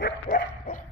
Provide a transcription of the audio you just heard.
Yeah, yeah, yeah.